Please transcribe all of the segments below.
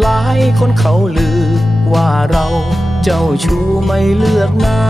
หลายคนเขาลือ ว่าเราเจ้าชู้ไม่เลือกหน้า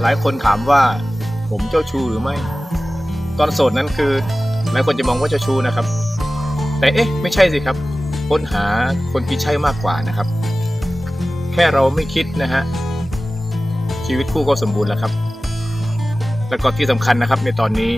หลายคนถามว่า ผมเจ้าชู้หรือไม่ ตอนโสดนั้นคือ หลายคนจะมองว่าเจ้าชู้นะครับ แต่เอ๊ะ ไม่ใช่สิครับค้นหาคนที่ใช่มากกว่านะครับ แค่เราไม่คิดนะฮะชีวิตคู่ก็สมบูรณ์แล้วครับ แล้วก็ที่สำคัญนะครับในตอนนี้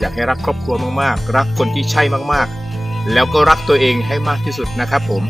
อยากให้รักครอบครัวมากๆ รักคนที่ใช่มากๆ แล้วก็รักตัวเองให้มากที่สุดนะครับผม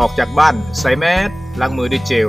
ออกจากบ้านใส่แมสล้างมือด้วยเจล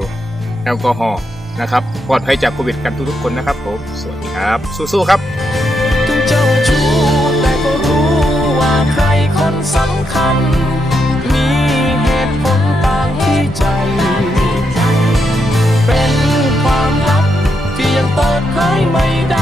แอลกอฮอล์นะครับปลอดภัยจากโควิดกันทุกๆคนนะครับผมสวัสดีครับ สู้ๆครับไม่ได้